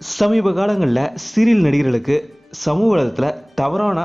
சமீப காலங்களில் சீரியல் நடிகர்களுக்கு சமூக வலத்தில் தவறான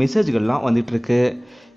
மெசேஜ்கள்லாம் வந்துட்டுருக்கு.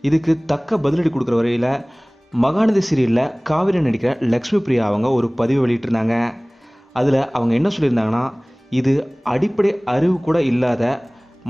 இதுக்கு தக்க பதிலடி கொடுக்குற வரையில் மகாநதி சீரியலில் காவிரி நடிக்கிற லக்ஷ்மி பிரியா அவங்க ஒரு பதிவு வெளியிட்டிருந்தாங்க. அதில் அவங்க என்ன சொல்லியிருந்தாங்கன்னா இது அடிப்படை அறிவு கூட இல்லாத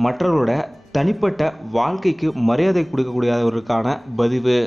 மற்றவர்களோட தனிப்பட்ட வாழ்க்கைக்கு மரியாதை கொடுக்கக்கூடியவருக்கான பதிவு.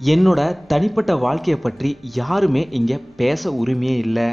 என்னோட தனிப்பட்ட வாழ்க்கையை பற்றி யாருமே இங்கே பேச உரிமையே இல்லை.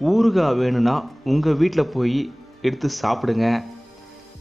ஊறுகாய் வேணும்னா உங்கள் வீட்டில் போய் எடுத்து சாப்பிடுங்க.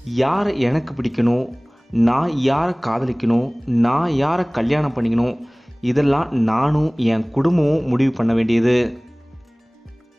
யாரை எனக்கு பிடிக்கணும்? நான் யாரை காதலிக்கணும்? நான் யாரை கல்யாணம் பண்ணிக்கணும்? இதெல்லாம் நானும் என் குடும்பமும் முடிவு பண்ண வேண்டியது.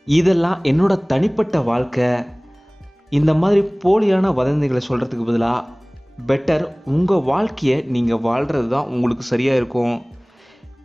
இதெல்லாம் என்னோட தனிப்பட்ட வாழ்க்கை. இந்த மாதிரி போலியான வதந்திகளை சொல்கிறதுக்கு பதிலாக பெட்டர் உங்கள் வாழ்க்கையை நீங்கள் வாழ்கிறது தான் உங்களுக்கு சரியாக இருக்கும்.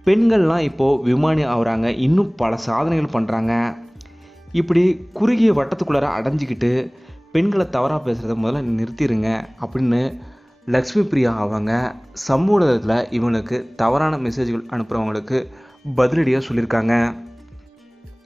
பெண்கள்லாம் இப்போது விமானி ஆகுறாங்க. இன்னும் பல சாதனைகள் பண்ணுறாங்க இப்படி குறுகிய வட்டத்துக்குள்ளார அடைஞ்சிக்கிட்டு பெண்களை தவறாக பேசுகிறத முதல்ல நிறுத்திடுங்க அப்படின்னு லக்ஷ்மி பிரியா அவங்க சமூகத்தில் இவங்களுக்கு தவறான மெசேஜ்கள் அனுப்புகிறவங்களுக்கு பதிலடியாக சொல்லியிருக்காங்க.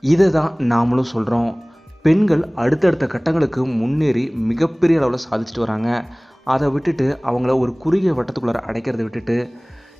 இதை தான் நாமளும் சொல்கிறோம் பெண்கள் அடுத்தடுத்த கட்டங்களுக்கு முன்னேறி மிகப்பெரிய அளவில் சாதிச்சுட்டு வராங்க. அதை விட்டுட்டு அவங்கள ஒரு குறுகிய வட்டத்துக்குள்ளார அடைக்கிறத விட்டுட்டு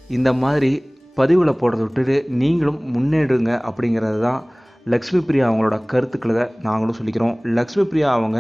இந்த மாதிரி பதிவில் போடுறத விட்டுட்டு நீங்களும் முன்னேறுங்க அப்படிங்கிறது தான் லக்ஷ்மி பிரியா அவங்களோட கருத்துக்களை நாங்களும் சொல்லிக்கிறோம். லக்ஷ்மி பிரியா அவங்க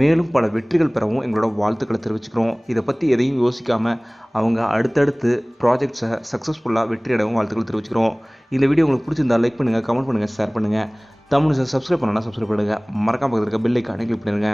மேலும் பல வெற்றிகள் பெறவும் எங்களோட வாழ்த்துக்களை தெரிவிச்சுக்கிறோம். இதை பற்றி எதையும் யோசிக்காமல் அவங்க அடுத்தடுத்து ப்ராஜெக்ட்ஸை சக்ஸஸ்ஃபுல்லாக வெற்றி அடையவும் வாழ்த்துக்கள் தெரிவிச்சுக்கிறோம். இந்த வீடியோ உங்களுக்கு பிடிச்சிருந்தா லைக் பண்ணுங்கள் கமெண்ட் பண்ணுங்கள் ஷேர் பண்ணுங்கள் தமிழ் சப்ஸ்கிரைப் பண்ணலாம் சப்ஸ்கிரைப் பண்ணுங்கள் மறக்காம பக்கத்தில் இருக்க பெல் ஐக்கானே கிளிக் பண்ணிடுங்க.